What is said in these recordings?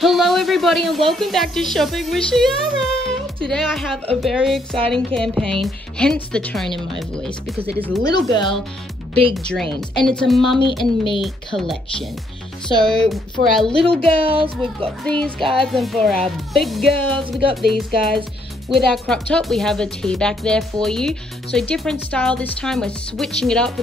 Hello everybody and welcome back to Shopping with Shiara. Today I have a very exciting campaign, hence the tone in my voice because it is Little Girl Big Dreams and it's a mummy and me collection. So for our little girls, we've got these guys and for our big girls, we got these guys. With our crop top, we have a tee back there for you. So different style this time. We're switching it up for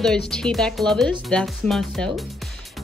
those tee back lovers. That's myself.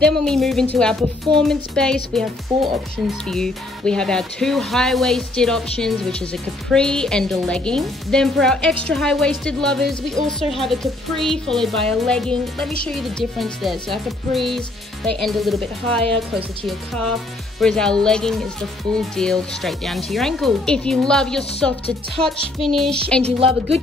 Then when we move into our performance base, we have four options for you. We have our two high-waisted options, which is a capri and a legging. Then for our extra high-waisted lovers, we also have a capri followed by a legging. Let me show you the difference there. So our capris, they end a little bit higher, closer to your calf, whereas our legging is the full deal straight down to your ankle. If you love your softer touch finish and you love a good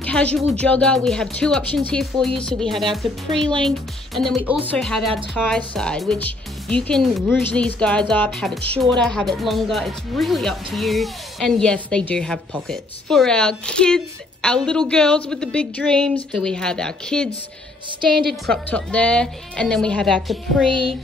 casual jogger, we have two options here for you. So we have our capri length and then we also have our tie side, which you can rouge these guys up, have it shorter, have it longer. It's really up to you. And yes, they do have pockets. For our kids our little girls with the big dreams. So we have our kids standard crop top there, and then we have our capri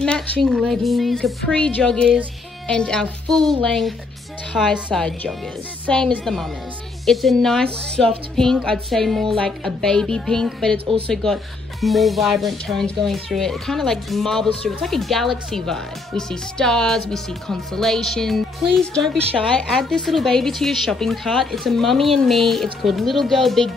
matching leggings, capri joggers, and our full length tie side joggers, same as the mamas. It's a nice soft pink, I'd say more like a baby pink, but it's also got more vibrant tones going through it. It kind of like marbles through. It's like a galaxy vibe. We see stars, we see constellations. Please don't be shy. Add this little baby to your shopping cart. It's a mummy and me. It's called Little Girl Big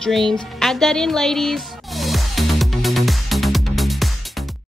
Dreams. Add that in, ladies.